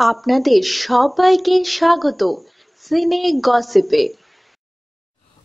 আপনাদের সবাইকে স্বাগত সিনে গসিপে।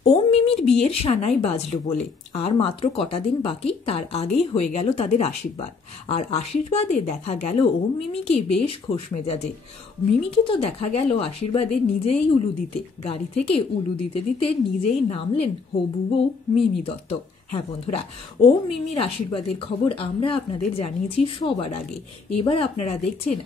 ওম মিমির বিয়ের সানাই বাজলো বলে। আর মাত্র কটা দিন বাকি, তার আগেই হয়ে গেল তাদের আশীর্বাদ। আর আশীর্বাদে দেখা গেল ওম মিমিকে বেশ খোশ মেজাজে মিমিকে তো দেখা গেল আশীর্বাদে নিজেই উলু দিতে। গাড়ি থেকে উলু দিতে দিতে নিজেই নামলেন হবু বউ মিমি দত্ত। হ্যাঁ বন্ধুরা, ও মিমির আশীর্বাদের খবর আমরা আপনাদের জানিয়েছি সবার আগে। এবার আপনারা দেখছেন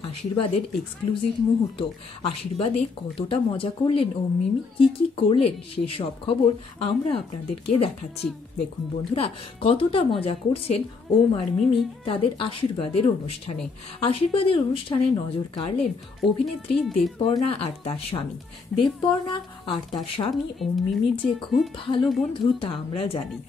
আশীর্বাদের এক্সক্লুসিভ মুহূর্ত। আশীর্বাদে কতটা মজা করলেন ও মিমি, কি কি করলেন সে সব খবর আমরা আপনাদেরকে দেখাচ্ছি। দেখুন বন্ধুরা, কতটা মজা করছেন ওম আর মিমি তাদের আশীর্বাদের অনুষ্ঠানে। আশীর্বাদের অনুষ্ঠানে নজর কাড়লেন অভিনেত্রী দেবপর্ণা আর তার স্বামী। দেবপর্ণা আর তার স্বামী ওম মিমির যে খুব ভালো বন্ধু তা আমরা জানি।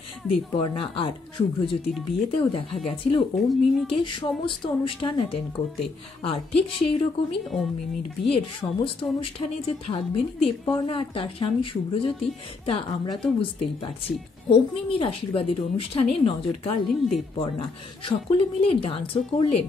দেবপর্ণা আর শুভ্রজ্যোতির বিয়েতেও দেখা গেছিল ওম মিমিকে সমস্ত অনুষ্ঠান অ্যাটেন্ড করতে। আর ঠিক সেই রকমই ওম মিমির বিয়ের সমস্ত অনুষ্ঠানে যে থাকবেনই দেবপর্ণা আর তার স্বামী শুভ্রজ্যোতি, তা আমরা তো বুঝতেই পারছি। ওম মিমির আশীর্বাদের অনুষ্ঠানে নজর কাড়লেন দেবপর্ণা সকলে মিলে ডান্সও করলেন।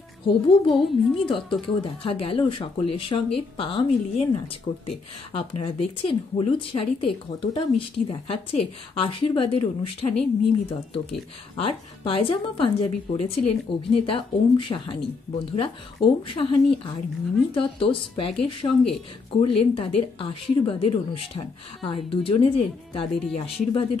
হবু বউ মিমি দত্তকেও দেখা গেল সকলের সঙ্গে পা মিলিয়ে নাচ করতে। আপনারা দেখছেন, হলুদ শাড়িতে কতটা মিষ্টি দেখাচ্ছে আশীর্বাদের অনুষ্ঠানে মিমি দত্তকে। আর পায়জামা পাঞ্জাবি পরেছিলেন অভিনেতা ওম সাহানি। বন্ধুরা, ওম সাহানি আর মিমি দত্ত স্প্যাগের সঙ্গে করলেন তাদের আশীর্বাদের অনুষ্ঠান। আর দুজনে যে তাদের এই আশীর্বাদের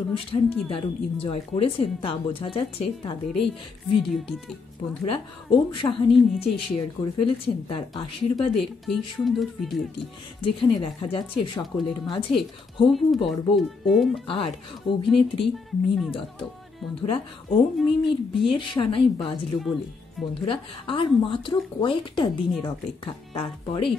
অনুষ্ঠানটি দারুণ এনজয় করেছেন তা বোঝা যাচ্ছে তাদের এই ভিডিওটিতে বন্ধুরা, ওম সাহানি নিজেই শেয়ার করে ফেলেছেন তার আশীর্বাদের এই সুন্দর ভিডিওটি, যেখানে দেখা যাচ্ছে সকলের মাঝে হবু বর্বৌ, ওম আর অভিনেত্রী মিমি দত্ত। বন্ধুরা, ওম মিমির বিয়ের সানাই বাজলো বলে বন্ধুরা, আর মাত্র কয়েকটা দিনের অপেক্ষা। তারপরেই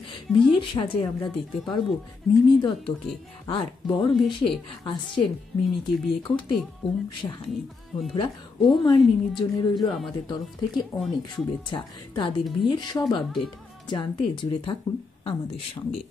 বিয়ের সাজে আমরা দেখতে পারব মিমি দত্তকে। আর বর বেশে আসছেন মিমিকে বিয়ে করতে ওম সাহানি। বন্ধুরা, ওম আর মিমির জন্য রইল আমাদের তরফ থেকে অনেক শুভেচ্ছা। তাদের বিয়ের সব আপডেট জানতে জুড়ে থাকুন আমাদের সঙ্গে।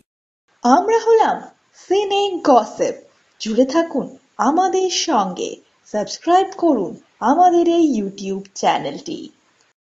আমরা হলাম সিনে গসিপ। জুড়ে থাকুন আমাদের সঙ্গে। সাবস্ক্রাইব করুন আমাদের এই ইউটিউব চ্যানেলটি।